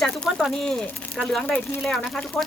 จ้าทุกคนตอนนี้กระเหลืองได้ที่แล้วนะคะ ทุกคน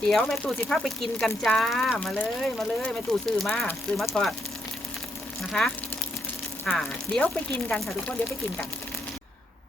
เดี๋ยวแม่ตู่สิพาไปกินกันจ้ามาเลยมาเลยแม่ตู่ซื้อมาซื้อมาทอดนะคะ อ่า เดี๋ยวไปกินกันค่ะทุกคนเดี๋ยวไปกินกัน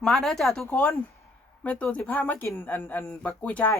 มาเด้อจ้าทุกคนแม่ตู่สิพามากินอันอันบักกุ้ยช่าย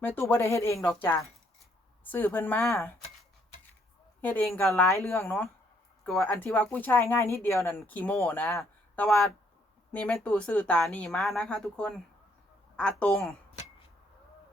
แม่ตู่บ่ได้เฮ็ดเองดอกจ้าซื้อเพิ่นมาเฮ็ดเองก็หลายเรื่องเนาะก็ว่าอันที่ว่ากุ้ยช่ายง่ายนิดเดียวนั่นคีโมนะแต่ว่า นี่แม่ตู่ซื้อตานี่มานะคะ ทุกคนอาตง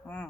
อืม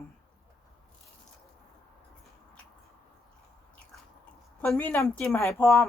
เพิ่นมีน้ำจิ้มให้พร้อม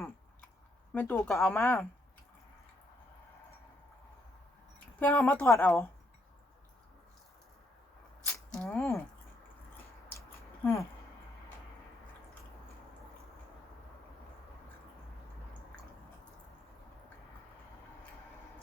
แม่ตู่ก็เอามา เพื่อเอามาทอดเอา อืมอืม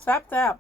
ซ่บแซ่บ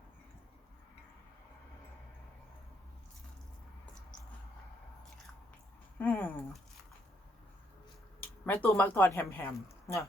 อืมแม่ตูมักทอดแฮมๆเนี่ย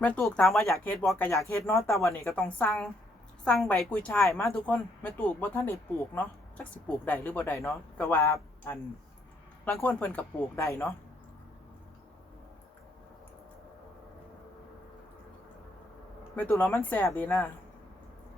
แม่ตูถามว่าอยากเฮ็ดบอกก็อยากเฮ็ดเนาะแต่วันนี้ก็ต้องสั่งสั่งใบกุยช่ายมาทุกคนแม่ตูบ่ท่านได้ปลูกเนาะจักสิปลูกได้หรือบ่ได้เนาะแต่ว่าอันบางคนเพิ่นก็ปลูกได้เนาะ แม่ตู่แล้วมันแสบดีนะ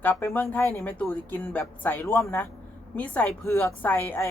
กลับไปเมืองไทยนี่แม่ตู่จะกินแบบใส่ร่วมนะ มีใส่เผือกใส่ไอ้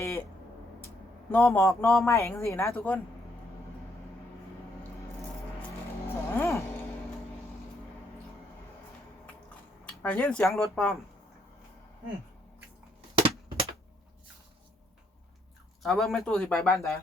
หนอหมอกหนอไม้อย่างสินะทุกคนอืมอันนี้เสียงรถปั๊มอืมเอาเบิ่งแม่ตู่สิไปบ้านแต่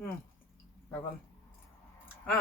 อืมแบบกัน อ่า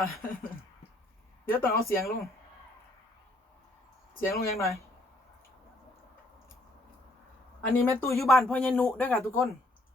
เดี๋ยวต้องเอาเสียงลง เสียงลงยังหน่อย อันนี้แม่ตู้อยู่บ้านพ่อเยนุด้วยค่ะทุกคน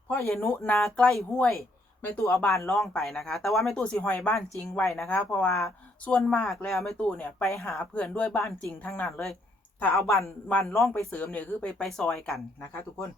พ่อเยนุนาใกล้ห้วยแม่ตู้เอาบ้านล่องไปนะคะ แต่ว่าแม่ตู้สิหอยบ้านจริงไว้นะคะ เพราะว่าส่วนมากแล้วแม่ตู้เนี่ยไปหาเพื่อนด้วยบ้านจริงทั้งนั้นเลย ถ้าเอาบ้านบ้านล่องไปเสริมเนี่ยคือไปไปซอยกันนะคะ ทุกคน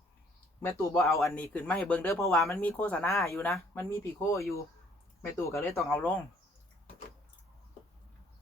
แม่ตู่บ่เอาอันนี้ขึ้นมาให้เบิ่งเด้อเพราะว่ามันมีโฆษณาอยู่นะ มันมีพีโคอยู่แม่ตู่ก็เลยต้องเอาลง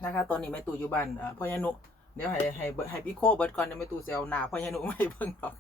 นะคะ ตอนนี้แม่ตู่อยู่บ้านพ่อใหญ่นุเดี๋ยวให้ให้ให้พี่โคเบิดก่อนเดี๋ยวแม่ตู่เอาหนาพ่อใหญ่นุไมาให้เบิ่งดอก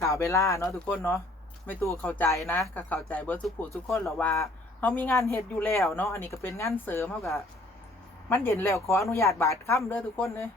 ข่าวเบล่าเนาะทุกคนเนาะแม่ตู่เข้าใจนะก็เข้าใจเบิดทุกผู้ทุกคนหรอว่าเขามีงานเฮ็ดอยู่แล้วเนาะอันนี้ก็เป็นงานเสริมเขาก็มันเย็นแล้วขออนุญาตบาดค่ำเด้อทุกคนเลย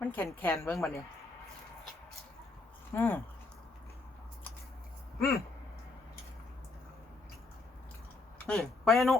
มันแข็งแข็งเบิ่งบัดเนี่ยอืมอืม นี่ไปอนุ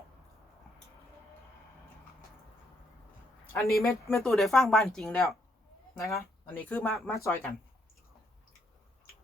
อันนี้แม่แม่ตู่ได้ฟังบ้านจริงแล้วนะคะอันนี้คือมามาซอยกัน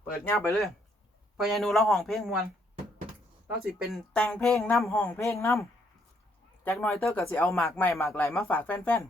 เปิดเงาไปเลยพยานุเราห้องเพลงมวนเราสิเป็นแต่งเพลงน้ำห้องเพลงน้ำจากน้อยเตอร์ก็สิเอาหมากใหม่หมากไหลมาฝากแฟน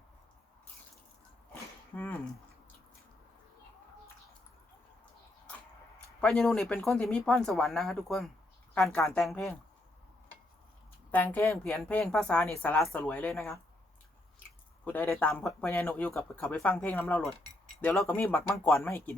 ๆอืมปัญญานุนี่เป็นคนที่มีพรสวรรค์นะคะทุกคนการการแต่งเพลง แต่งเพลงเขียนเพลงภาษานี่สาระสลวยเลยนะคะผู้ใดได้ตามปัญานุอยู่กับเขาไปฟังเพลงน้ำเล่าหลด เดี๋ยวเราก็มีบักมังกรมาให้กิน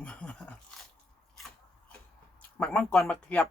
บักมังกรบักเขียบ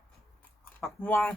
บักม่วง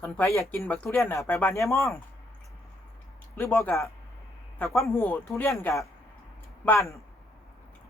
คนไปอยากกินบักทุเรียนน่ะไปบ้านยายม่อง หรือบอกกะถ้าความหูทุเรียนกะบ้าน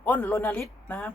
อ้นรณฤทธิ์นะ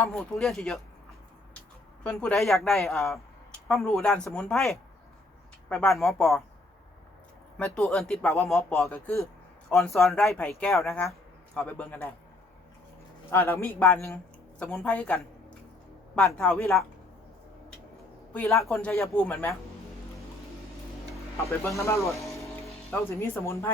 ความรู้ทุเรียนสิเยอะเพื่อนผู้ใดอยากได้อ่าความรู้ด้านสมุนไพรไปบ้านหมอปอแม่ตัวเอิญติดปากว่าหมอปอก็คือออนซอนไร่ไผ่แก้วนะคะ ขอไปเบิ่งกันได้อ่าเรามีอีกบ้านหนึ่งสมุนไพรกันบ้านทาวิระวิระคนชัยภูมิเหมือนไหมขอไปเบิ่งน้ำลาดรถเราสิมีสมุนไพร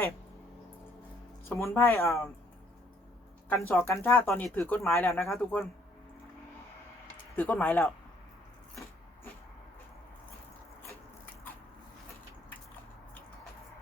สมุนไพรอ่อกันสอกกันชาตอนนี้ถือกฎหมายแล้วนะคะทุกคน ถือกฎหมายแล้ว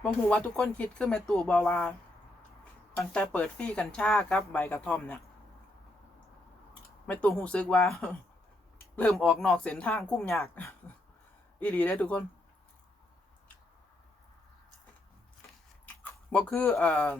บางหูว่าทุกคนคิดขึ้นม่ตู่บอว่าตั้งแต่เปิดฟรีกัญชากับใบกระท่อมเนี่ยแม่ตู่หูซึกว่า เริ่มออกนอกเส้นทางคุ้มยาก อีดีได้ทุกคนบอกคือเอ่อ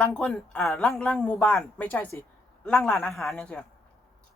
ร่างคน อ่าร่างร่างหมู่บ้าน ไม่ใช่สิ ร่างร้านอาหารเนี่ยเสีย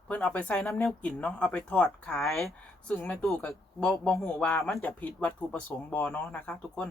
เพิ่นเอาไปใส่น้ำแนวกินเนาะเอาไปทอดขาย ซึ่งแม่ตู้กับบ่บ่ฮู้ว่ามันจะผิดวัตถุประสงค์บ่เนาะนะคะ ทุกคน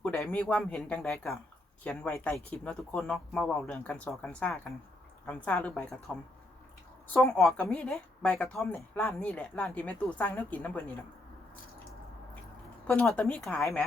ผู้ใดมีความเห็นจังใดก็เขียนไว้ใต้คลิปเนาะทุกคนเนาะมาเว้าเรื่องกันสอกันซ่ากันกันซ่าหรือใบกระท่อมส่งออกก็มีเด้ใบกระท่อมเนี่ยร้านนี่แหละร้านที่แม่ตู้สร้างแนวกินน้ำเพิ่นนี่แหละเพิ่นฮอดตะมีขายแหม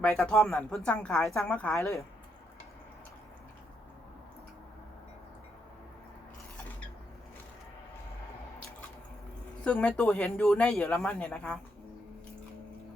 ใบกระท่อมนั่นเพิ่นสั่งขายสั่งมาขายเลย ซึ่งแม่ตู้เห็นอยู่ในเยอรมันเนี่ยนะคะ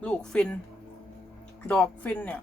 ลูกฟิน ดอกฟินเนี่ย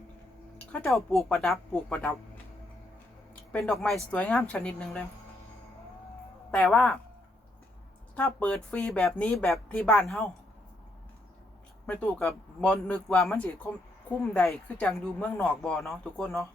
เขาจะาปลูกประดับปลูกประดับ เป็นดอกไม้สวยงามชนิดหนึ่งเลยแต่ว่าถ้าเปิดฟรีแบบนี้แบบที่บ้านเฮาไม่ตู้กับบอลนึกว่ามันสิคุ้มใดคือจังอยู่เมืองนอกบอเนาะทุกคนเนาะ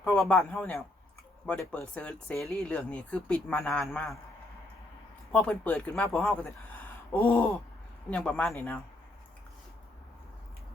เพราะว่าบ้านเฮาเนี่ยบอได้เปิดเสรีเรื่องนี้คือปิดมานานมาก พอเพิ่นเปิดขึ้นมาพอเฮาก็จะโอ้ยังประมาณนี้นะ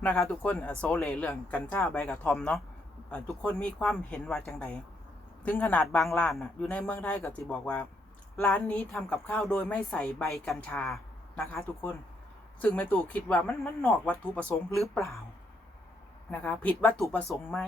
นะคะ ทุกคนโซเลเรื่องกัญชาใบกระทอมเนาะทุกคนมีความเห็นว่าจังใดถึงขนาดบางร้านน่ะอยู่ในเมืองไทยก็จะบอกว่า ร้านนี้ทำกับข้าวโดยไม่ใส่ใบกัญชานะคะ ทุกคนซึ่งแม่ตู่คิดว่ามันมันนอกวัตถุประสงค์หรือเปล่านะคะ ผิดวัตถุประสงค์ไหม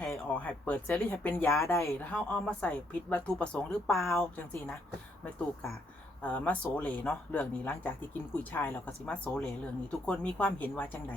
ให้ออกให้เปิดเซรีให้เป็นยาได้แล้วเอาเอามาใส่ผิดวัตถุประสงค์หรือเปล่าจังสี่นะแม่ตูกะเอ่อมาโซเลเนาะเรื่องนี้หลังจากที่กินกุยชายเราก็สิมาโซเลเรื่องนี้ทุกคนมีความเห็นว่าจังได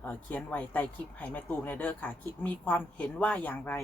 เอ่อเขียนไว้ใต้คลิปให้แม่ตูมในเด้อค่ะคิดมีความเห็นว่าอย่างไร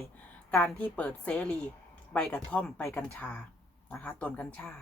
การที่เปิดเสรีใบกระท่อมใบกัญชานะคะต้นกัญชา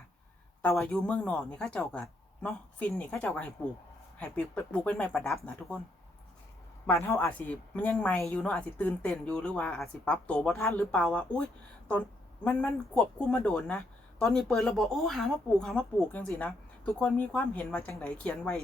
แต่ว่าอยู่เมืองนอกนี่เข้าเจ้ากัเนาะฟินนี่เข้าเจ้าก็ให้ปลูกให้ปลูกปลูกเป็นไม้ประดับนะทุกคน บ้านเฮาอาจสิมันยังใหม่อยู่เนาะอาจสิตื่นเต้นอยู่หรือว่าอาจสิปรับตัวบ่ทันหรือเปล่าว่าอุ้ยตอนมันมันควบคุมมาโดนนะตอนนี้เปิดระบบโอ้หามาปลูกหามาปลูกจังสินะทุกคนมีความเห็นมาจังไดเขียนไว้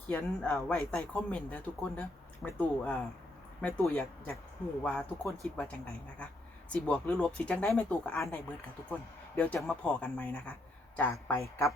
เขียนเอ่อไว้ใต้คอมเมนต์เด้อทุกคนเด้อแม่ตู่เอ่อแม่ตู่อยากอยากหูว่าทุกคนคิดว่าจังไดนะคะสิบวกหรือลบสิจังได้แม่ตู่กับอ่านได้เบิดค่ะทุกคนเดี๋ยวจะมาพอกันใหม่นะคะ จากไปกับ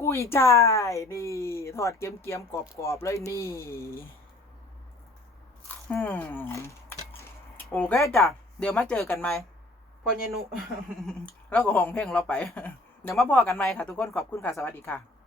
กุ้ยช่ายนี่ทอดเกียมเกียมๆกรอบๆเลยนี่ อืมโอเคจ้ะ เดี๋ยวมาเจอกันไหมพ่อเยนุ แล้วก็ห้องเพลงเราไป เดี๋ยวมาพอกันไหมค่ะทุกคนขอบคุณค่ะ สวัสดีค่ะ